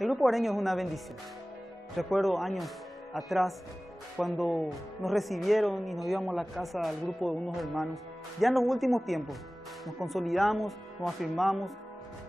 El grupo hogareño es una bendición. Recuerdo años atrás cuando nos recibieron y nos íbamos a la casa al grupo de unos hermanos. Ya en los últimos tiempos nos consolidamos, nos afirmamos,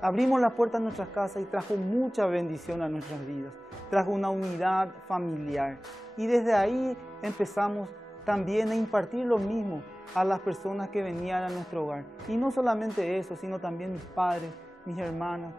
abrimos la puerta de nuestras casas y trajo mucha bendición a nuestras vidas. Trajo una unidad familiar. Y desde ahí empezamos también a impartir lo mismo a las personas que venían a nuestro hogar. Y no solamente eso, sino también mis padres, mis hermanas.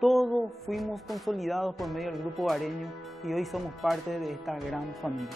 Todos fuimos consolidados por medio del grupo hogareño y hoy somos parte de esta gran familia.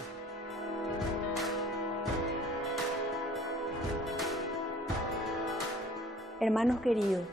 Hermanos queridos,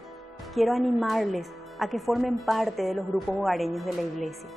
quiero animarles a que formen parte de los grupos hogareños de la iglesia.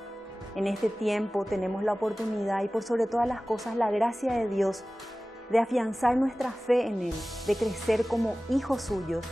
En este tiempo tenemos la oportunidad y por sobre todas las cosas la gracia de Dios de afianzar nuestra fe en Él, de crecer como hijos suyos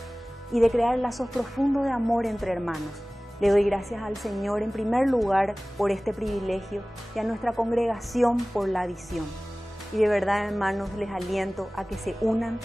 y de crear lazos profundos de amor entre hermanos. Le doy gracias al Señor en primer lugar por este privilegio y a nuestra congregación por la visión. Y de verdad, hermanos, les aliento a que se unan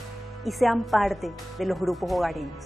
y sean parte de los grupos hogareños.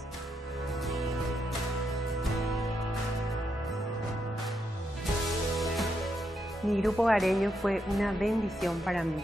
Mi grupo hogareño fue una bendición para mí.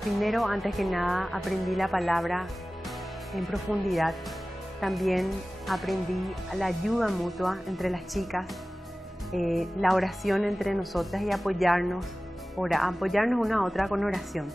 Primero, antes que nada, aprendí la palabra en profundidad. También aprendí la ayuda mutua entre las chicas, eh, la oración entre nosotras y apoyarnos, apoyarnos una a otra con oración.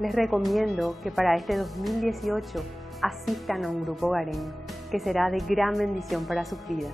Les recomiendo que para este 2018 asistan a un grupo hogareño, que será de gran bendición para sus vidas.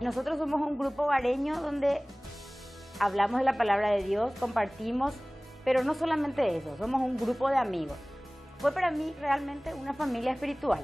Nosotros somos un grupo hogareño donde hablamos de la palabra de Dios, compartimos, pero no solamente eso, somos un grupo de amigos. Fue para mí realmente una familia espiritual.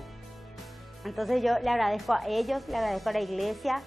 Entonces yo le agradezco a ellos, le agradezco a la iglesia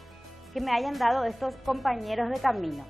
que me hayan dado estos compañeros de camino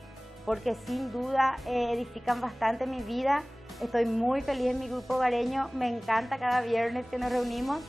porque sin duda eh, edifican bastante mi vida. Estoy muy feliz en mi grupo hogareño, me encanta cada viernes que nos reunimos.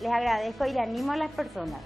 Les agradezco y le animo a las personas,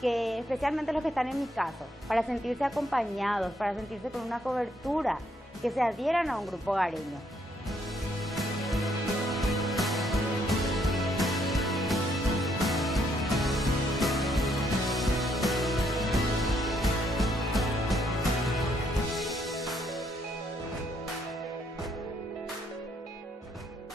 que especialmente los que están en mi caso, para sentirse acompañados, para sentirse con una cobertura, que se adhieran a un grupo hogareño.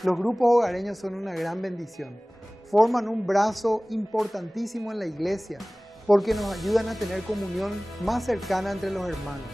Los grupos hogareños son una gran bendición. Forman un brazo importantísimo en la iglesia porque nos ayudan a tener comunión más cercana entre los hermanos.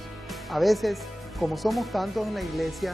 A veces, como somos tantos en la iglesia,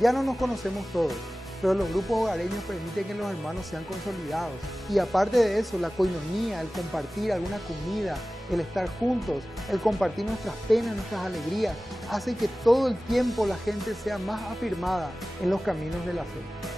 ya no nos conocemos todos, pero los grupos hogareños permiten que los hermanos sean consolidados. Y aparte de eso, la coinonía, el compartir alguna comida, el estar juntos, el compartir nuestras penas, nuestras alegrías, hace que todo el tiempo la gente sea más afirmada en los caminos de la fe.